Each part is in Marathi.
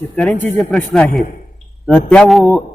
शेतकऱ्यांचे जे प्रश्न आहेत तर त्या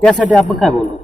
त्यासाठी आपण काय बोलू?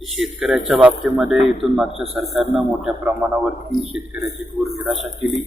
शेतकऱ्याच्या बाबतीमध्ये इथून मागच्या सरकारनं मोठ्या प्रमाणावरती शेतकऱ्याची घोर निराशा केली.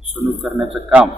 फसवणूक करण्याचं काम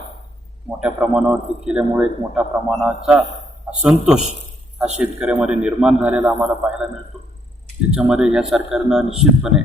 मोठ्या प्रमाणावरती केल्यामुळे एक मोठ्या प्रमाणाचा असंतोष हा शेतकऱ्यामध्ये निर्माण झालेला आम्हाला पाहायला मिळतो. त्याच्यामध्ये या सरकारनं निश्चितपणे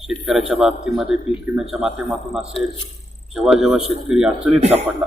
शेतकऱ्याच्या बाबतीमध्ये पीक विम्याच्या माध्यमातून असेल जेव्हा जेव्हा शेतकरी अडचणीत सापडला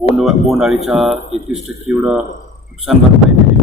बोंड बोंडअळीच्या तेहतीस टक्के एवढं नुकसान भरपाई दिली.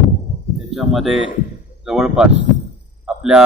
त्याच्यामध्ये जवळपास आपल्या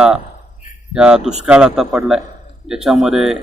ज्या दुष्काळ आता पडला आहे त्याच्यामध्ये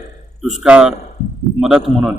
दुष्काळ मदत म्हणून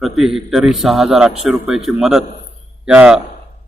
प्रति हेक्टरी सहा हजार आठशे रुपयाची मदत या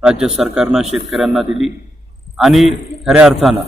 राज्य सरकारनं शेतकऱ्यांना दिली. आणि खऱ्या अर्थानं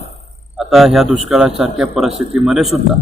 आता ह्या दुष्काळासारख्या परिस्थितीमध्ये सुद्धा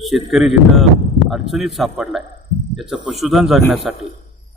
शेतकरी जिथं अडचणीत सापडला आहे त्याचं पशुधन जगण्यासाठी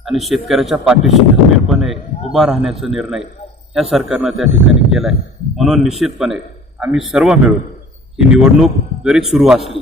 आणि शेतकऱ्याच्या पाठीशी खंबीरपणे उभा राहण्याचा निर्णय ह्या सरकारनं त्या ठिकाणी केला आहे म्हणून निश्चितपणे आम्ही सर्व मिळून ही निवडणूक जरी सुरू असली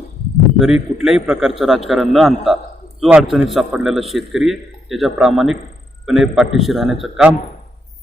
तरी कुठल्याही प्रकारचं राजकारण न आणता जो अडचणीत सापडलेला शेतकरी त्याच्या प्रामाणिकपणे पाठीशी राहण्याचं काम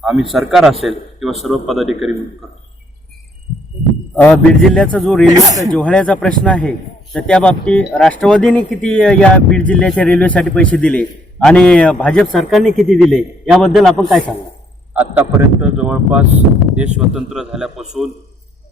आम्ही सरकार असेल किंवा सर्व पदाधिकारी म्हणून करतो. बीड जिल्ह्याचा जो रेल्वेचा जोहळ्याचा प्रश्न आहे तर त्या बाबतीत राष्ट्रवादीने किती या बीड जिल्ह्याच्या रेल्वेसाठी पैसे दिले? आणि भाजप सरकारने किती दिले? याबद्दल आपण काय सांगा आत्तापर्यंत जवळपास देश स्वतंत्र झाल्यापासून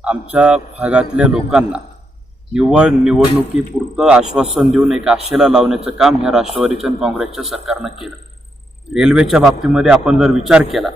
आमच्या भागातल्या लोकांना निव्वळ निवडणुकीपुरतं आश्वासन देऊन एक आशेला लावण्याचं काम ह्या राष्ट्रवादीच्या आणि काँग्रेसच्या सरकारनं केलं. रेल्वेच्या बाबतीमध्ये आपण जर विचार केला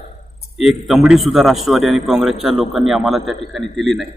एक तंबडीसुद्धा राष्ट्रवादी आणि काँग्रेसच्या लोकांनी आम्हाला त्या ठिकाणी दिली नाही.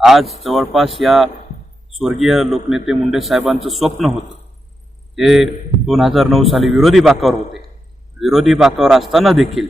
आज जवळपास या स्वर्गीय लोकनेते मुंडे साहेबांचं स्वप्न होतं. ते दोन हजार नऊ साली विरोधी बाकावर होते. विरोधी बाकावर असताना देखील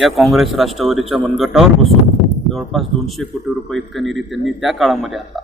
या काँग्रेस राष्ट्रवादीच्या मनगटावर बसून जवळपास दोनशे कोटी रुपये इतका निधी त्यांनी त्या काळामध्ये आणला.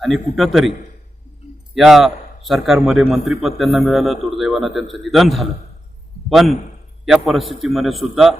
आणि कुठंतरी या सरकारमध्ये मंत्रिपद त्यांना मिळालं दुर्दैवानं त्यांचं निधन झालं. पण या परिस्थितीमध्ये सुद्धा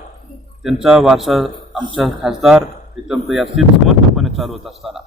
त्यांचा वारसा आमच्या खासदार प्रीतमताई असतील समर्थपणे चालवत असताना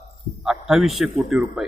अठ्ठावीसशे कोटी रुपये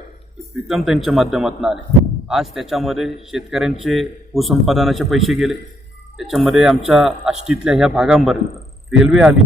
प्रीतम त्यांच्या माध्यमातून आले. आज त्याच्यामध्ये शेतकऱ्यांचे भूसंपादनाचे पैसे गेले. त्याच्यामध्ये आमच्या आष्टीतल्या ह्या भागांपर्यंत रेल्वे आली.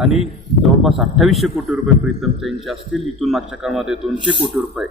आणि जवळपास अठ्ठावीसशे कोटी रुपये प्रीतमच्या यांचे असतील इथून मागच्या काळामध्ये दोनशे कोटी रुपये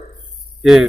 हे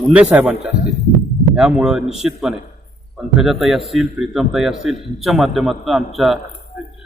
मुंडे साहेबांचे असतील. यामुळं निश्चितपणे पंकजाताई असतील प्रीतमताई असतील ह्यांच्या माध्यमातून आमच्या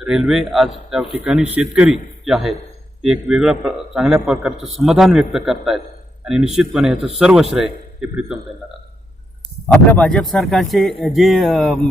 रेल्वे आज त्या ठिकाणी शेतकरी जे आहेत ते एक वेगळ्या प्र चांगल्या प्रकारचं समाधान व्यक्त करतायत. आणि निश्चितपणे ह्याचं सर्व श्रेय हे प्रीतमताईंना जातं आपल्या भाजप सरकारचे जे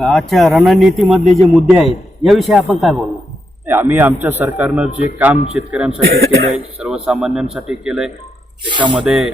आजच्या रणनीतीमधले जे मुद्दे आहेत याविषयी आपण काय बोलू आम्ही आमच्या सरकारनं जे काम शेतकऱ्यांसाठी केलंय सर्वसामान्यांसाठी केलंय त्याच्यामध्ये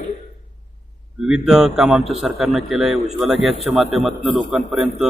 विविध काम आमच्या सरकारनं केलंय. उज्ज्वला गॅसच्या माध्यमातून लोकांपर्यंत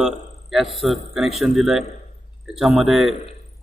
गॅस कनेक्शन दिलंय. त्याच्यामध्ये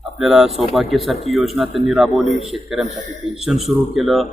आपल्याला सौभाग्यसारखी योजना त्यांनी राबवली. शेतकऱ्यांसाठी पेन्शन सुरू केलं.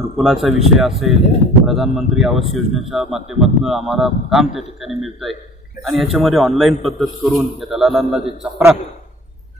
घरकुलाचा विषय असेल प्रधानमंत्री आवास योजनेच्या माध्यमातून आम्हाला काम त्या ठिकाणी मिळतंय. आणि याच्यामध्ये ऑनलाईन पद्धत करून या दलालांना जे चपराक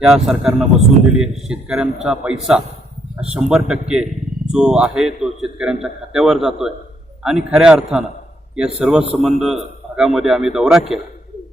या सरकारनं बसवून दिली आहे शेतकऱ्यांचा पैसा हा शंभर टक्के जो आहे तो शेतकऱ्यांच्या खात्यावर जातो आहे आणि खऱ्या अर्थानं या सर्व संबंध भागामध्ये आम्ही दौरा केला.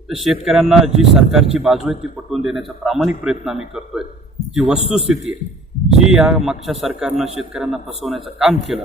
तर शेतकऱ्यांना जी सरकारची बाजू आहे ती पटवून देण्याचा प्रामाणिक प्रयत्न आम्ही करतो आहे जी वस्तुस्थिती आहे जी या मागच्या सरकारनं शेतकऱ्यांना फसवण्याचं काम केलं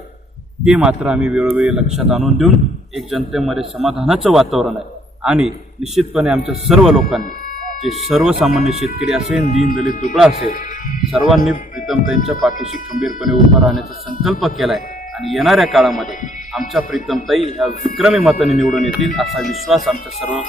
ते मात्र आम्ही वेळोवेळी लक्षात आणून देऊन एक जनतेमध्ये समाधानाचं वातावरण आहे. आणि निश्चितपणे आमच्या सर्व लोकांनी जे सर्वसामान्य शेतकरी असेल दीनदलित दुबळा असेल सर्वांनी प्रीतमताईंच्या पाठीशी खंबीरपणे उभा राहण्याचा संकल्प केला आहे आणि येणाऱ्या काळामध्ये आमच्या प्रीतमताई ह्या विक्रमी मताने निवडून येतील असा विश्वास आमच्या सर्व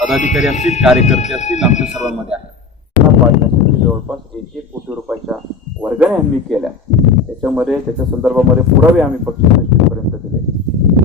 पदाधिकारी असतील कार्यकर्ते असतील आमच्या सर्वांमध्ये आहे. जवळपास एक एक कोटी रुपयाच्या वर्गाने आम्ही केल्या. त्याच्यामध्ये त्याच्या संदर्भामध्ये पुरावे आम्ही पक्ष पर्यंत दिले.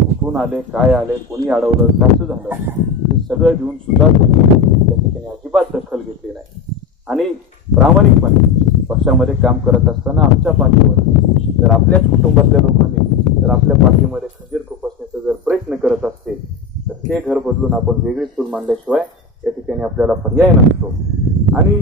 कुठून आले काय आले कोणी अडवलं कसं झालं हे सगळं घेऊन सुद्धा त्यांनी त्या ठिकाणी अजिबात दखल घेतली नाही. आणि प्रामाणिकपणे पक्षामध्ये काम करत असताना आमच्या पाठीवर जर आपल्याच कुटुंबातल्या लोकांनी जर आपल्या पाठीमध्ये खंजीर खुपसण्याचा जर प्रयत्न करत असतील तर ते घर बदलून आपण वेगळी चूल मांडल्याशिवाय या ठिकाणी आपल्याला पर्याय नसतो. आणि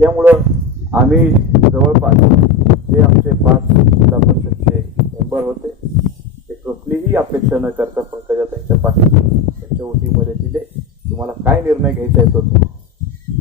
त्यामुळं आम्ही जवळपास जे आमचे पाच जिल्हा परिषदचे मेंबर होते ते कसलीही अपेक्षा न करता पंकजा त्यांच्या पाठी त्यांच्या ओटीमध्ये दिले. तुम्हाला काय निर्णय घ्यायचा येतो तो?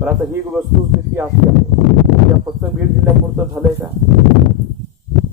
आता ही वस्तुस्थिती असते की फक्त बीड जिल्ह्यापुरतं झालंय का?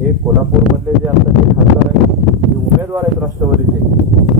हे कोल्हापूरमधले जे आता जे खासदार आहेत जे उमेदवार आहेत राष्ट्रवादीचे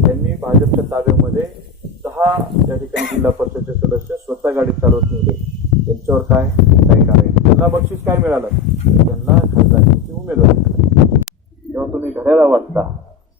त्यांनी भाजपच्या ताब्यामध्ये दहा त्या ठिकाणी जिल्हा परिषदचे सदस्य स्वतः गाडी चालवत नेले त्यांच्यावर काय? काय कारण त्यांना बक्षीस काय मिळालं? त्यांना खासदारची उमेदवारी. तेव्हा जेव्हा तुम्ही घड्याला वाटता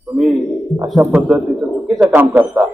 तुम्ही अशा पद्धतीचं चुकीचं काम करता.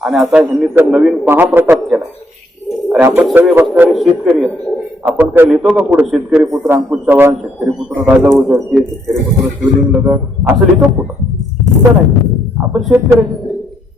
आणि आता ह्यांनी तर नवीन महाप्रताप केलाय. अरे आपण सगळे बसणारे शेतकरी आहेत. आपण काय लिहितो का पुढे शेतकरी पुत्र अंकुश चव्हाण शेतकरी पुत्र राजा उजळके शेतकरी पुत्र शिवलिंग लगड. असं लिहितो कुठं? कुठं नाही. आपण शेतकरी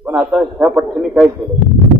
पण आता ह्या पठ्ठ्यांनी काय केलं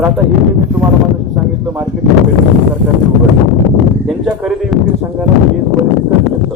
तर आता हे जे मी तुम्हाला माझं सांगितलं मार्केट सरकारने उघडलं त्यांच्या खरेदी विक्री संघाला वीजमध्ये विकत घेतलं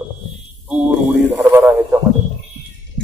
तूर उडीद हरभरा ह्याच्यामध्ये.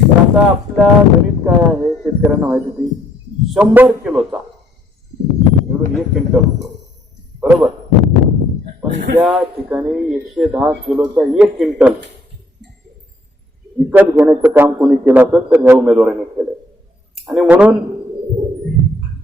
तर आता आपल्या गणित काय आहे शेतकऱ्यांना माहिती ती शंभर किलोचा मिळून एक क्विंटल होतो. बरोबर? पण त्या ठिकाणी एकशे दहा किलोचा एक क्विंटल. विकत घेण्याचं काम कोणी केलं असेल तर ह्या उमेदवारांनी केलं आणि म्हणून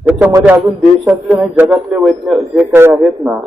त्याच्यामध्ये अजून देशातले नाही जगातले वैज्ञ जे काही आहेत ना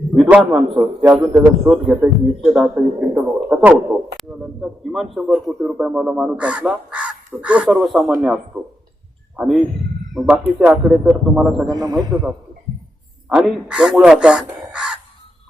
विद्वान माणसं ते अजून त्याचा शोध घेत आहे की एकशे दहाचा एक क्विंटल कसा होतो. नंतर किमान शंभर कोटी रुपयाला माणूस असला तर तो सर्वसामान्य असतो. आणि बाकीचे आकडे तर तुम्हाला सगळ्यांना माहीतच असतील. आणि त्यामुळं आता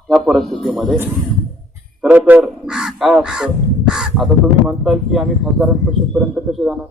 या परिस्थितीमध्ये खरं तर काय असतं? आता तुम्ही म्हणताल की आम्ही खासदारांपर्यंत कसे जाणार?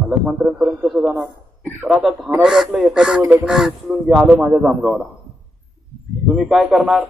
पालकमंत्र्यांपर्यंत कसं जाणार? तर आता धानावऱ्यातलं एखादं लग्न उचलून घे आलं माझ्या जामगावला. तुम्ही काय करणार?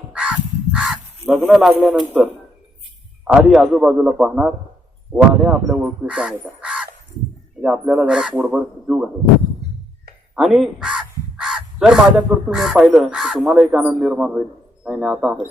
लग्न लागल्यानंतर आधी आजूबाजूला पाहणार वाड्या आपल्या ओळखीच्या आहे का म्हणजे आपल्याला जरा पोटभर जीव घालेल आणि जर माझ्याकडं तुम्ही पाहिलं तर तुम्हाला एक आनंद निर्माण होईल. नाही नाही आता आहे.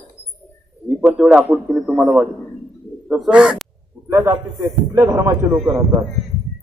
मी पण तेवढ्या आपुलकीने तुम्हाला वाटेल तसं कुठल्या जातीचे कुठल्या धर्माचे लोक राहतात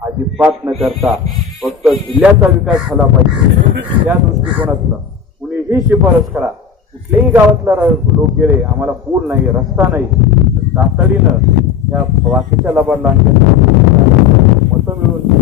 अजिबात न करता फक्त जिल्ह्याचा विकास झाला पाहिजे. या दृष्टिकोनातनं कुणीही शिफारस करा. कुठल्याही गावातला रा- लोक गेले आम्हाला पूल नाही रस्ता नाही. तातडीनं या बाकीच्या लबाडला मतं मिळून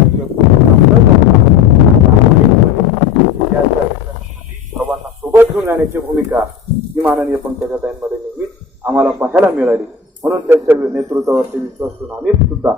सर्वांना सोबत घेऊन जाण्याची भूमिका ही माननीय पंकजाताईंमध्ये नेहमीच आम्हाला पाहायला मिळाली. म्हणून त्यांच्या नेतृत्वावरती विश्वास ठेवून आम्ही सुद्धा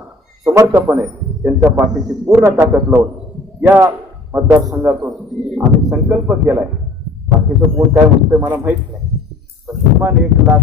समर्थपणे त्यांच्या पाठीची पूर्ण ताकद लावून या मतदारसंघातून आम्ही संकल्प केलाय. बाकीचं कोण काय म्हणतंय मला माहीत नाही. पण किमान एक लाख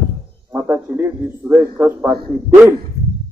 मताची लीड ही सुरेश खस पार्टी देईल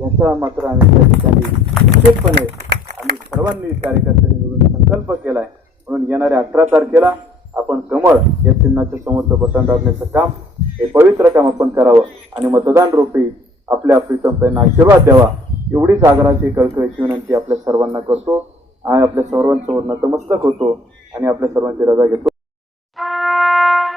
याचा मात्र आम्ही त्या ठिकाणी निश्चितपणे आम्ही सर्वांनी कार्यकर्त्यांनी मिळून संकल्प केलाय. म्हणून येणाऱ्या अठरा तारखेला आपण कमळ या चिन्हाच्या समोरचं बटन दाबण्याचं काम हे पवित्र काम आपण करावं आणि मतदान रूपी आपल्या प्रीतमताईंना आशीर्वाद द्यावा. एवढीच आग्रहाची कळकळीची विनंती आपल्या सर्वांना करतो आणि आपल्या सर्वांसमोर नतमस्तक होतो आणि आपल्या सर्वांची रजा घेतो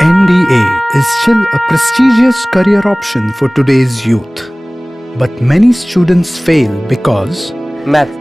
NDA is still a prestigious career option for today's youth. But many students fail because Math.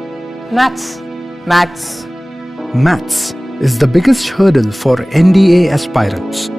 Maths. Maths. maths is the biggest hurdle for NDA aspirants.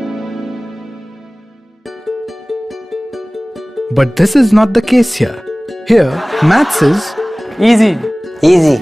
But this is not the case here. Here, maths is Easy. Easy.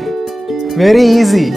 very easy.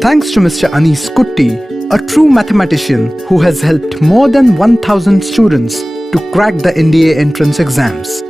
Thanks to Mr. Anis Kutti, a true mathematician who has helped more than 1000 students to crack the NDA entrance exams.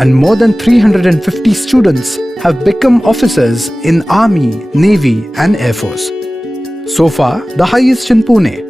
And more than 350 students have become officers in Army, Navy, and Air Force. So far, the highest in Pune.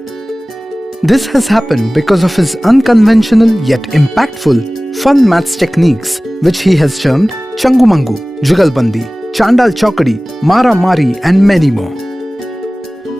This has happened because of his unconventional yet impactful fun maths techniques, which he has termed Changumangu, Jugalbandi, Chandal Chokadi, Mara Mari, and many more.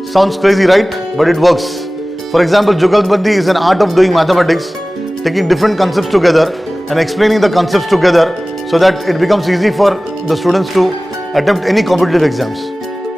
Sounds crazy, right? But it works. For example, Jugalbandi is an art of doing mathematics, taking different concepts together and explaining the concepts together so that it becomes easy for the students to attempt any competitive exams.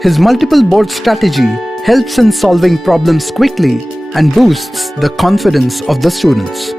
His multiple board strategy helps in solving problems quickly and boosts the confidence of the students.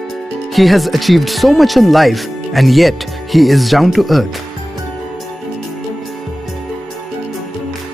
He has achieved so much in life and yet he is down to earth.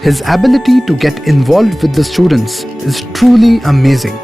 His ability to get involved with the students is truly amazing.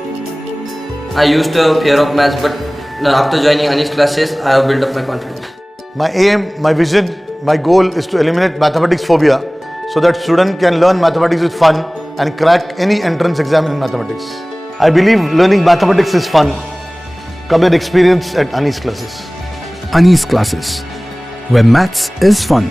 I used to fear of maths, but after joining Anish classes, I have built up my confidence. My aim, my vision, my goal is to eliminate mathematics phobia so that student can learn mathematics with fun and crack any entrance exam in mathematics. I believe learning mathematics is fun. Come and experience at Ani's classes. Anis classes, where maths is fun.